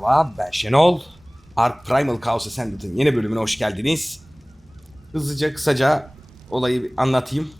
Merhaba ben Şenol. Ark Primal Chaos Ascended'ın yeni bölümüne hoş geldiniz. Hızlıca kısaca olayı anlatayım.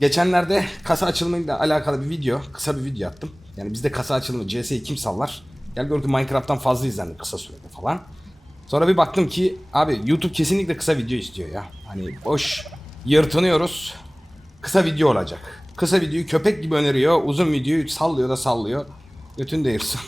Geçenlerde kasa açılımıyla alakalı bir video, kısa bir video attım. Yani bizde kasa açılımı CS'yi kim sallar? Gel gör ki Minecraft'tan fazla izlendi kısa sürede falan. Sonra bir baktım ki abi YouTube kesinlikle kısa video istiyor ya. Hani boş yırtınıyoruz. Kısa video olacak. Kısa videoyu köpek gibi öneriyor. Uzun videoyu sallıyor da sallıyor. Götün de yırsın.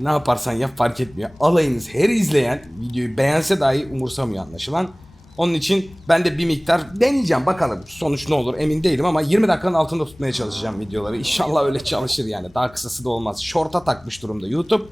Ne yaparsan yap fark etmiyor. Alayınız her izleyen videoyu beğense dahi umursamıyor anlaşılan. Onun için ben de bir miktar deneyeceğim bakalım sonuç ne olur emin değilim ama 20 dakikanın altında tutmaya çalışacağım videoları. İnşallah öyle çalışır yani daha kısası da olmaz. Short'a takmış durumda YouTube.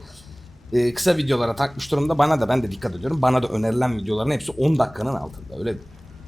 Ee, kısa videolara takmış durumda bana da ben de dikkat ediyorum. Bana da önerilen videoların hepsi 10 dakikanın altında öyle.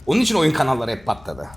Onun için oyun kanalları hep patladı.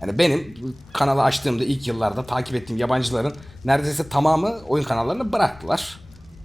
Yani benim kanalı açtığımda ilk yıllarda takip ettiğim yabancıların neredeyse tamamı oyun kanallarını bıraktılar.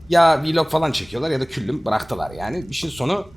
Ya vlog falan çekiyorlar ya da küllüm bıraktılar yani. İşin sonu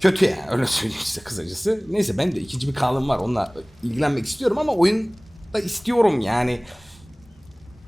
kötü yani öyle söyleyeyim size kısacası. Neyse ben de ikinci bir kanalım var onunla ilgilenmek istiyorum ama oyun da istiyorum yani.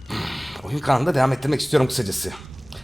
Oyun kanalında devam ettirmek istiyorum kısacası.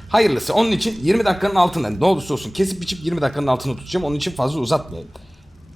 Hayırlısı. Onun için 20 dakikanın altında ne olursa olsun kesip biçip 20 dakikanın altında tutacağım. Onun için fazla uzatmayayım.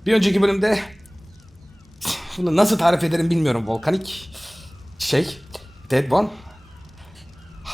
Bir önceki bölümde bunu nasıl tarif ederim bilmiyorum. Volkanik şey Dead One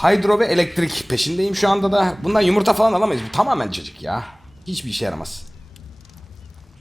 Hydro ve elektrik peşindeyim şu anda da. Bundan yumurta falan alamayız. Bu tamamen cacık ya. Hiçbir işe yaramaz.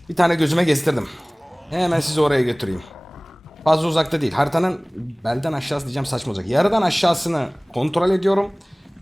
Bir tane gözüme gezdirdim. Hemen sizi oraya götüreyim. Fazla uzakta değil. Haritanın belden aşağısı diyeceğim saçma olacak. Yarıdan aşağısını kontrol ediyorum.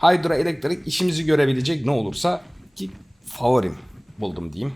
Hydro elektrik işimizi görebilecek ne olursa ki favorim buldum diyeyim.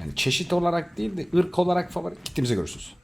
Yani çeşit olarak değil de ırk olarak favori gittiğimizde görürsünüz.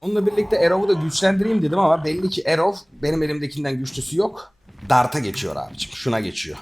Onunla birlikte Arrow'u da güçlendireyim dedim ama belli ki Arrow benim elimdekinden güçlüsü yok. Dart'a geçiyor abicim. Şuna geçiyor.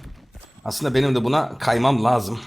Aslında benim de buna kaymam lazım.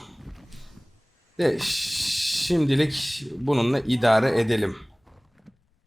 Ve şimdilik bununla idare edelim.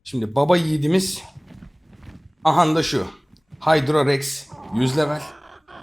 Şimdi baba yiğidimiz Ahan da şu. Hydro Rex 100 level.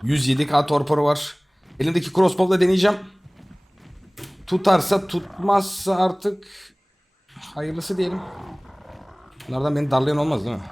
107k torporu var. Elimdeki crossbow'la deneyeceğim. Tutarsa tutmazsa artık hayırlısı diyelim. Bunlardan beni darlayan olmaz değil mi?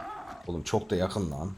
Oğlum çok da yakın lan.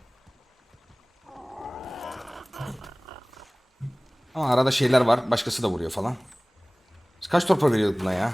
Ama arada şeyler var. Başkası da vuruyor falan. Biz kaç torpa veriyorduk buna ya?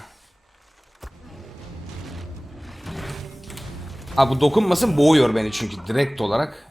Ha bu dokunmasın boğuyor beni çünkü direkt olarak.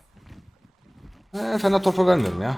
Ee, fena torpa vermiyorum ya.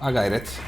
Ha gayret.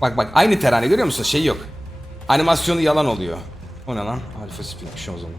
Bak bak aynı terane görüyor musun? Şey yok. Animasyonu yalan oluyor. O ne lan? Alfa spinmiş o zaman.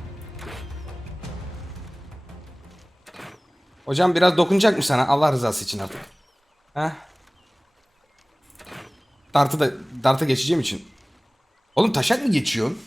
Hocam biraz dokunacak mı sana? Allah rızası için artık. He? Dartı da darta geçeceğim için. Oğlum taşak mı geçiyorsun?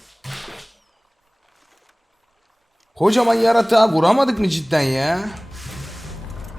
Kocaman yaratığa vuramadık mı cidden ya?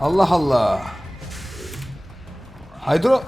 Allah Allah. Hydro...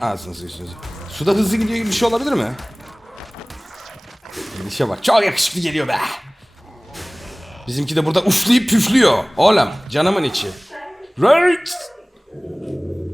Ağzınızı yüzünüzü. Suda hızlı gidiyor gibi bir şey olabilir mi? Gidişe bak. Çok yakışıklı geliyor be. Bizimki de burada uflayıp püflüyor. Oğlum canımın içi. Rex!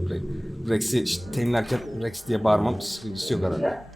Re- Rex'i işte teminlerken Rex diye bağırmam sıkıntısı yok herhalde.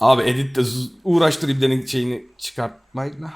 Abi editte uğraştır ibnenin şeyini çıkartmayla.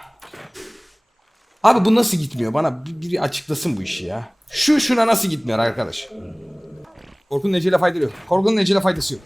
Abi bu nasıl gitmiyor? Bana bir- biri açıklasın bu işi ya. Şu şuna nasıl gitmiyor arkadaş? Korkunun ecele faydası yok. Korkunun ecele faydası yok.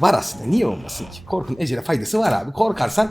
Var aslında niye olmasın ki? Korkunun ecele faydası var abi. Korkarsan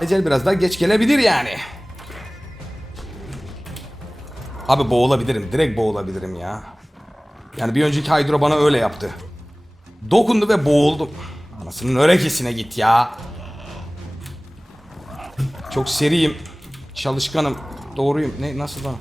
ecel biraz daha geç gelebilir yani. Abi boğulabilirim. Direkt boğulabilirim ya. Yani bir önceki Hydro bana öyle yaptı. Dokundu ve boğuldum. Anasının örekesine git ya. Çok seriyim. Çalışkanım. Doğruyum. Ne nasıl lan?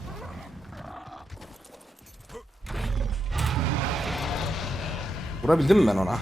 Vurabildim mi ben ona?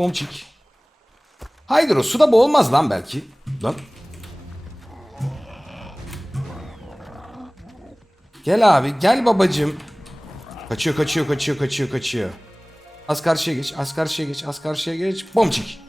Pomçik. Hydro suda boğulmaz lan belki. Lan. Gel abi gel babacım. Kaçıyor kaçıyor kaçıyor kaçıyor kaçıyor. Az karşıya geç az karşıya geç az karşıya geç. Pomçik.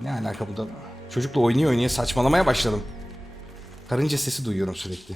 Ne alaka bu da? Çocukla oynuyor oynuyor saçmalamaya başladım. Karınca sesi duyuyorum sürekli.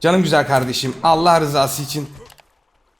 Canım güzel kardeşim Allah rızası için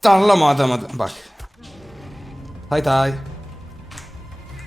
darlama adamı. Bak. Tay tay.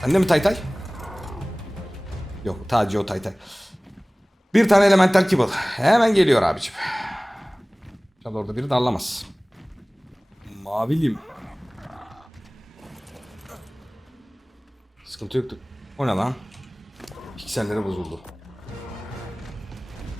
Anne mi tay tay? Yok ta Geotite. Bir tane elemental kibble. Hemen geliyor abicim. İnşallah orada biri darlamaz. Mavilim. Sıkıntı yoktu. O ne lan? Pikselleri bozuldu.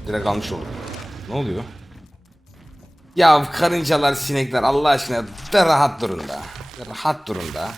Direkt almış oldum. Ne oluyor? Ya karıncalar, sinekler Allah aşkına da rahat durun da. Rahat durun da.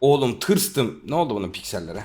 Oğlum tırstım. Ne oldu bunun piksellere?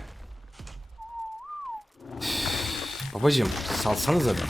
Babacım salsanıza bir.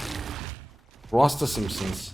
Ruh hastası mısınız?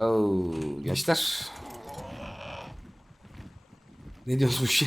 Oo, gençler. Ne diyorsunuz bu işe?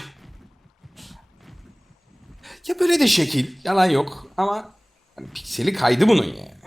Ya böyle de şekil. Yalan yok. Ama hani pikseli kaydı bunun yani.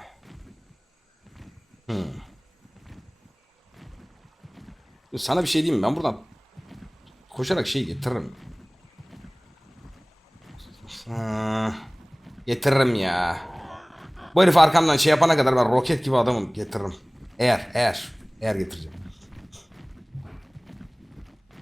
Hmm. Sana bir şey diyeyim mi? Ben buradan koşarak şey getiririm. Ha, getiririm ya. Bu herif arkamdan şey yapana kadar ben roket gibi adamım getiririm. Eğer, eğer, eğer getireceğim.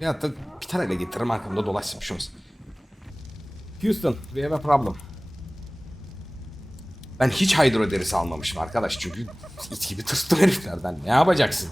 Ya da bir taneyle getiririm arkamda dolaşsın bir şey olmaz. Houston, we have a problem. Ben hiç hydro derisi almamışım arkadaş çünkü it gibi tırstım heriflerden. Ne yapacaksın?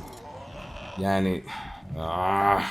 Yani... Ah.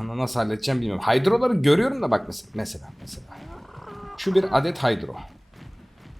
Onu nasıl halledeceğim bilmiyorum. Hydroları görüyorum da bak mesela. Mesela. mesela. Şu bir adet hydro.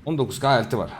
19k altı var.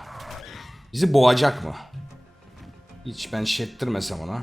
Bizi boğacak mı? Hiç ben şettirmesem ona.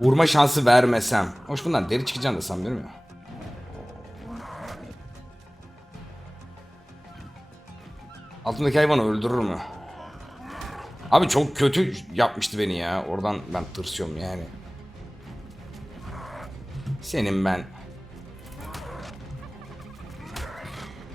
Vurma şansı vermesem. Hoş bundan deri çıkacağını da sanmıyorum ya. Altındaki hayvanı öldürür mü? Abi çok kötü yapmıştı beni ya. Oradan ben tırsıyorum yani. Senin ben.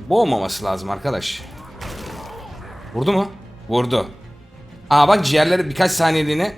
Boğmaması lazım arkadaş. Vurdu mu? Vurdu. Aa bak ciğerleri birkaç saniyeliğine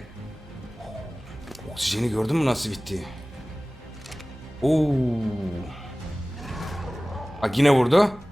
Oksijeni gördün mü nasıl bitti? Oo. Bak yine vurdu.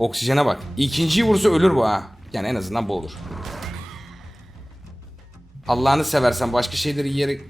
Oksijene bak. İkinciyi vursa ölür bu ha. Yani en azından bu olur. Allah'ını seversen başka şeyleri yiyerek...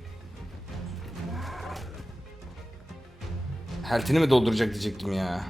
Heltini mi dolduracak diyecektim ya.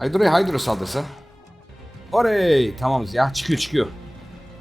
Hydro'ya Hydro saldırsa. Orey tamam ya çıkıyor çıkıyor.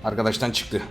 Arkadaştan çıktı.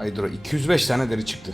Hydro 205 tane deri çıktı.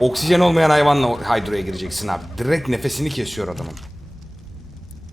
Oksijen olmayan hayvanla Hydro'ya gireceksin abi. Direkt nefesini kesiyor adamın.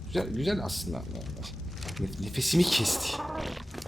Güzel, güzel aslında. Nef- Nefesimi kesti.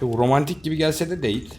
Çok romantik gibi gelse de değil.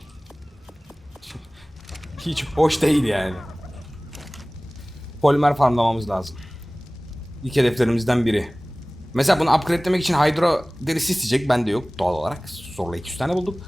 Hiç hoş değil yani. Polimer farmlamamız lazım. İlk hedeflerimizden biri. Mesela bunu upgrade'lemek için Hydro derisi isteyecek. Bende yok doğal olarak. Zorla 200 tane bulduk.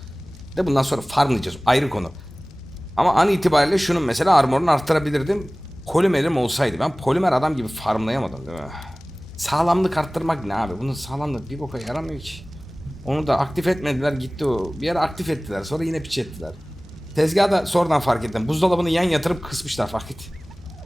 De bundan sonra farmlayacağız. Ayrı konu. Ama an itibariyle şunun mesela armorunu arttırabilirdim. Polimerim olsaydı. Ben polimer adam gibi farmlayamadım değil mi? Sağlamlık arttırmak ne abi? Bunun sağlamlık bir boka yaramıyor ki. Onu da aktif etmediler gitti o. Bir ara aktif ettiler sonra yine piç ettiler. Tezgahı da sonradan fark ettim. Buzdolabını yan yatırıp kısmışlar fark et.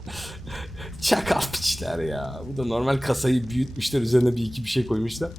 Çakal piçler ya. Bu da normal kasayı büyütmüşler üzerine bir iki bir şey koymuşlar.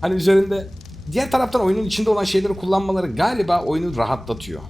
Hani üzerinde diğer taraftan oyunun içinde olan şeyleri kullanmaları galiba oyunu rahatlatıyor.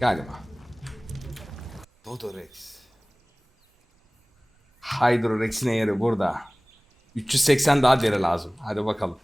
Galiba. Dodorex. Hydrorex'in yeri burada. 380 daha deri lazım. Hadi bakalım.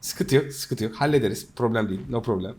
Sıkıntı yok, sıkıntı yok. Hallederiz. Problem değil, no problem.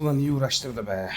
Ulan iyi uğraştırdı be.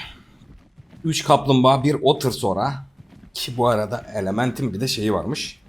3 kaplumbağa, bir otter sonra. Ki bu arada Element'in bir de şeyi varmış.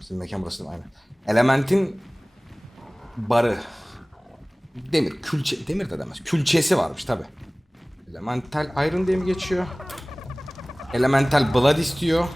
Bizim mekan burası değil mi? Aynen. Element'in barı. Demir, külçe, demir de demez. Külçesi varmış tabi. Elemental Iron diye mi geçiyor? Elemental Blood istiyor.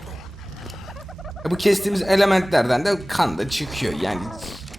E bu kestiğimiz elementlerden de kan da çıkıyor. Yani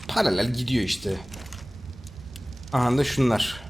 paralel gidiyor işte. Aha da şunlar.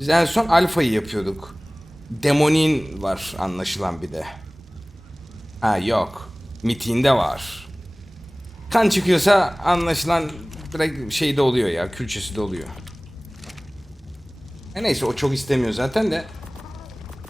Biz en son alfayı yapıyorduk. Demonin var anlaşılan bir de. Ha yok. Mitiğinde var. Kan çıkıyorsa anlaşılan direkt şeyde oluyor ya. Külçesi de oluyor. E neyse o çok istemiyor zaten de.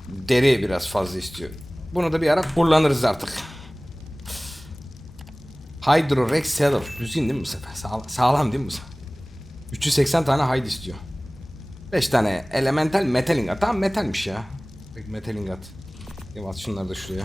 Deri biraz fazla istiyor. Bunu da bir ara kullanırız artık. Hydro Rex Saddle. Düzgün değil mi bu sefer? Sağ- sağlam değil mi bu sefer? 380 tane hide istiyor. 5 tane elemental metal ingot. Tamam metalmiş ya. Metal ingot. Yavaş şunları da şuraya.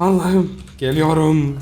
Allah'ım geliyorum.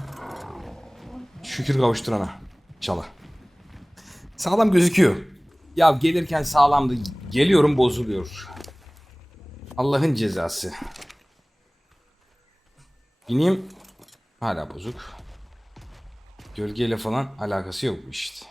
Şükür kavuşturana. İnşallah. Sağlam gözüküyor. Ya gelirken sağlamdı. Geliyorum bozuluyor. Allah'ın cezası. Bineyim. Hala bozuk. Gölgeyle falan alakası yok bu işte.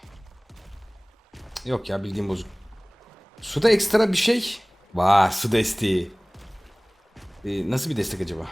Yok ya bildiğim bozuk. Suda ekstra bir şey var. Su desteği. Ee, nasıl bir destek acaba?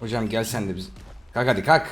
Hocam gel sen de biz. Kalk hadi kalk.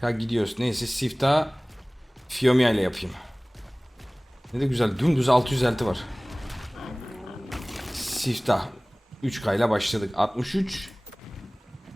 Kalk gidiyoruz. Neyse sifta Fiomia ile yapayım. Ne de güzel. Dümdüz 650 var. Siftah 3K ile başladık. 63.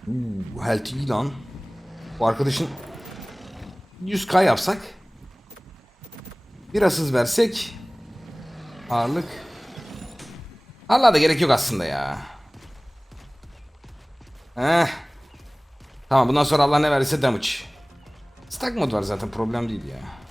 Uuu, health iyi lan. Bu arkadaşın 100K yapsak. Biraz hız versek. Ağırlık. Allah da gerek yok aslında ya. Heh. Tamam bundan sonra Allah ne verirse damage. Stack mod var zaten problem değil ya.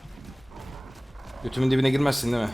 Götümün dibine girmezsin değil mi?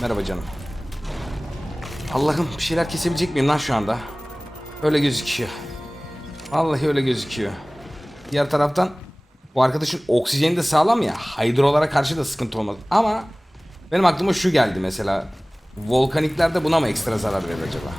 Merhaba canım. Allah'ım bir şeyler kesebilecek miyim lan şu anda? Öyle gözüküyor. Vallahi öyle gözüküyor. Diğer taraftan bu arkadaşın oksijeni de sağlam ya. Hidrolara karşı da sıkıntı olmaz. Ama benim aklıma şu geldi mesela. Volkaniklerde buna mı ekstra zarar verir acaba?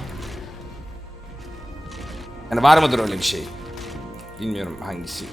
Yani var mıdır öyle bir şey? Bilmiyorum hangisi.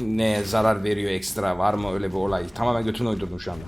Neye zarar veriyor ekstra var mı öyle bir olay? Tamamen götünü uydurdum şu anda.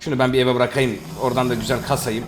Şunu ben bir eve bırakayım. Oradan da güzel kasayım.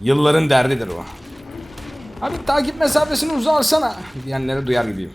Yılların derdidir o. Abi takip mesafesini uzalsana diyenleri duyar gibiyim.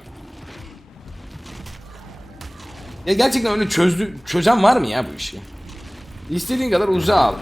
Ya gerçekten öyle çözdü, çözen var mı ya bu işi? İstediğin kadar uzağa al.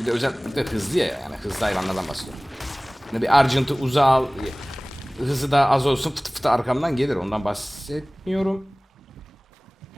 Bir de özel hızlı ya yani hızlı hayvanlardan bahsediyorum. Ne bir Argent'ı uzağa al. Hızı da az olsun fıtı fıtı arkamdan gelir ondan bahsetmiyorum.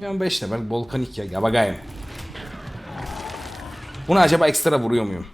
Yani 5 level volkanik ya ya bakayım. Bunu acaba ekstra vuruyor muyum?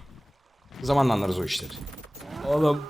Zamanla anlarız o işleri. Oğlum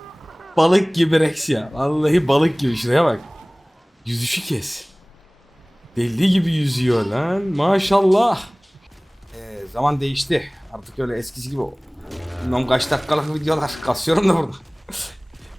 balık gibi Rex ya. Vallahi balık gibi şuraya bak. Yüzüşü kes. Deli gibi yüzüyor lan. Maşallah. Ee, zaman değişti. Artık öyle eskisi gibi. Bilmem kaç dakikalık videolar kasıyorum da burada.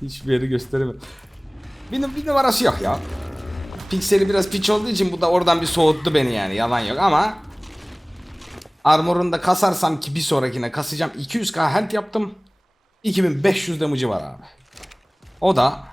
Hiçbir yeri gösteremiyorum. Bir, bir numarası yok ya. Pikseli biraz piç olduğu için bu da oradan bir soğuttu beni yani yalan yok. Ama Armor'unu da kasarsam ki bir sonrakine kasacağım. 200k health yaptım. 2500 damage'ı var abi. O da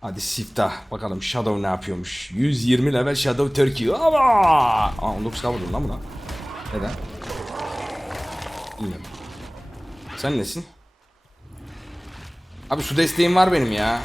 Hadi siftah bakalım Shadow ne yapıyormuş. 120 level Shadow Turkey. Ama! Aa 19k vurdum lan buna. Neden? Bilmiyorum Sen nesin? Abi su desteğim var benim ya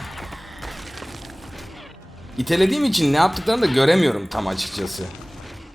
İtelediğim için ne yaptıklarını da göremiyorum tam açıkçası.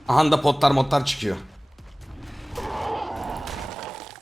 Aha da potlar modlar çıkıyor.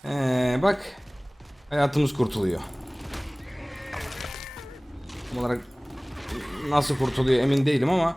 Ee, bak. Hayatımız kurtuluyor. Tam olarak nasıl kurtuluyor emin değilim ama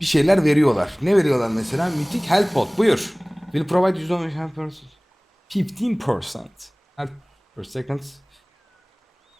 bir şeyler veriyorlar. Ne veriyorlar mesela? Mythic Health Pot. Buyur. Will provide 115 health per 15% health per second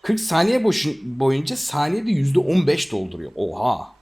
40 saniye boşun, boyunca saniyede %15 dolduruyor. Oha.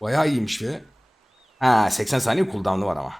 Bayağı iyiymiş be. Ha 80 saniye cooldown'u var ama.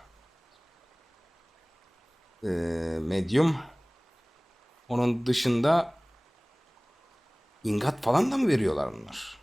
Ee, medium. Onun dışında ingat falan da mı veriyorlar bunlar?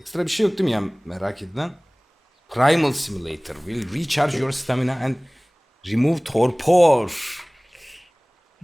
Ekstra bir şey yok değil mi ya merak edilen? Primal Simulator will recharge your stamina and remove torpor.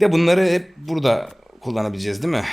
De bunları hep burada kullanabileceğiz değil mi?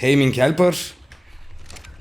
Taming Helper.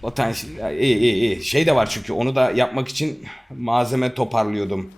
Potential. İyi iyi iyi. Şey de var çünkü onu da yapmak için malzeme toparlıyordum.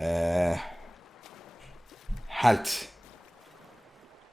Ee, health.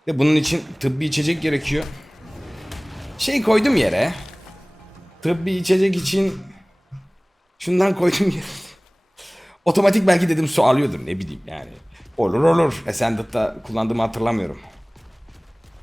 Ve bunun için tıbbi içecek gerekiyor. Şey koydum yere. Tıbbi içecek için şundan koydum yere. Otomatik belki dedim su alıyordur ne bileyim yani. Olur olur. Ascended'da kullandığımı hatırlamıyorum.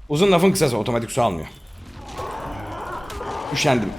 Uzun lafın kısası otomatik su almıyor. Üşendim.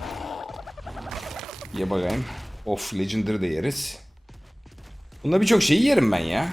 Ye bakayım. Of Legendary de yeriz. Bunda birçok şeyi yerim ben ya.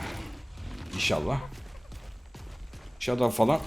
İnşallah. Shadow falan.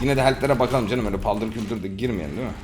Yine de helplere bakalım canım öyle paldır küldür de girmeyelim değil mi?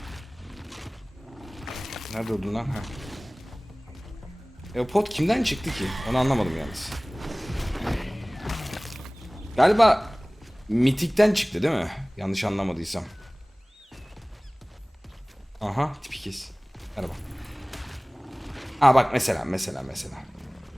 Nerede oldun lan? Heh. E, pot kimden çıktı ki? Onu anlamadım yalnız. Galiba Mitik'ten çıktı değil mi? Yanlış anlamadıysam. Aha tipi kes. Merhaba. Aa bak mesela mesela mesela.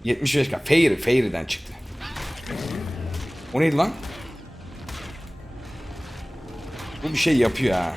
75k Fairy Fairy'den çıktı. O neydi lan? Bu bir şey yapıyor ha.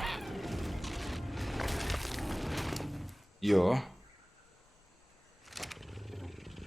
Yo.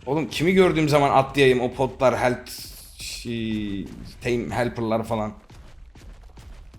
Oğlum kimi gördüğüm zaman atlayayım o potlar health şey, helper'lar falan.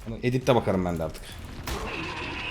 Onu editte bakarım ben de artık.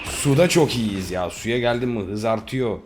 Suda çok iyiyiz ya. Suya geldim mi hız artıyor.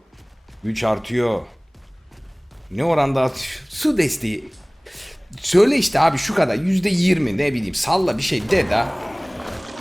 Güç artıyor. Ne oranda atıyor? Su desteği. Söyle işte abi şu kadar. Yüzde yirmi ne bileyim. Salla bir şey de da.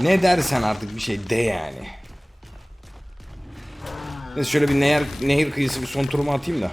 Ne dersen artık bir şey de yani. Neyse şöyle bir nehir, nehir kıyısı bir son turumu atayım da.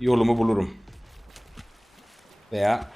Yolumu bulurum. Veya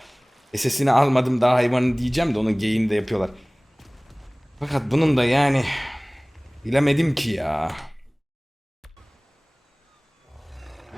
SS'ini almadım daha hayvanı diyeceğim de onun geyiğini de yapıyorlar. Fakat bunun da yani bilemedim ki ya.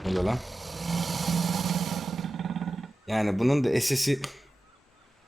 Ne oluyor lan? Yani bunun da SS'i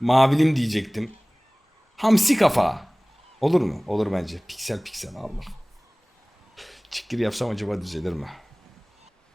mavilim diyecektim. Hamsi kafa. Olur mu? Olur bence. Piksel piksel Allah. Çikir yapsam acaba düzelir mi?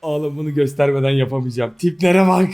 Oğlum bunu göstermeden yapamayacağım. Tiplere bak.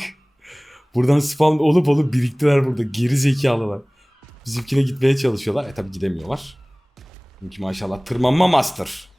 Buradan spawn olup olup biriktiler burada. Geri zekalılar. Bizimkine gitmeye çalışıyorlar. E tabi gidemiyorlar. Çünkü maşallah tırmanma master.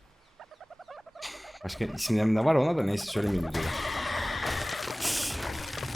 Başka isimlerim de var ona da neyse söylemeyeyim videoda.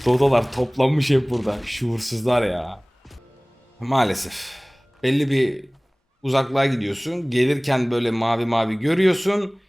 Dodolar toplanmış hep burada. Şuursuzlar ya. Maalesef. Belli bir uzaklığa gidiyorsun. Gelirken böyle mavi mavi görüyorsun.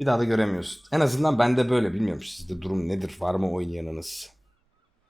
Bir daha da göremiyorsun. En azından bende böyle. Bilmiyorum sizde durum nedir? Var mı oynayanınız?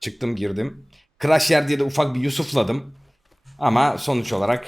Çıktım girdim. Crash yer diye de ufak bir Yusuf'ladım. Ama sonuç olarak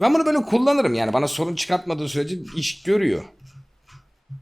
ben bunu böyle kullanırım yani. Bana sorun çıkartmadığı sürece iş görüyor.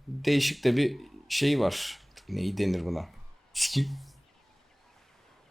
Değişik de bir şey var. Neyi denir buna? Skill.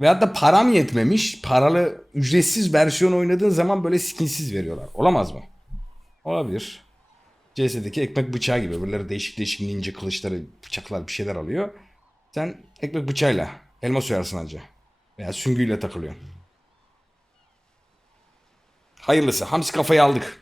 Veyahut da param yetmemiş. Paralı ücretsiz versiyon oynadığın zaman böyle skinsiz veriyorlar. Olamaz mı? Olabilir. CS'deki ekmek bıçağı gibi. Böyle değişik değişik ninja kılıçları, bıçaklar bir şeyler alıyor. Sen ekmek bıçağıyla elma soyarsın anca. Veya süngüyle takılıyorsun. Hayırlısı. Hamsi kafayı aldık.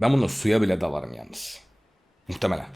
Ben bunu suya bile dalarım yalnız. Muhtemelen.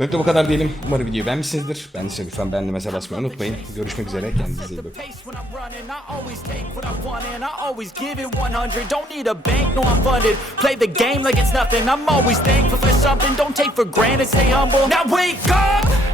Böyle de bu kadar diyelim. Umarım videoyu beğenmişsinizdir. Beğendiyseniz lütfen beğenme mesaj basmayı unutmayın. Görüşmek üzere. Kendinize iyi bakın. pace when I'm running. I always take what I want and I always give it 100. Don't need a bank, no I'm funded. Play the game like it's nothing. I'm always thankful for something. Don't take for granted, stay humble. Now wake up!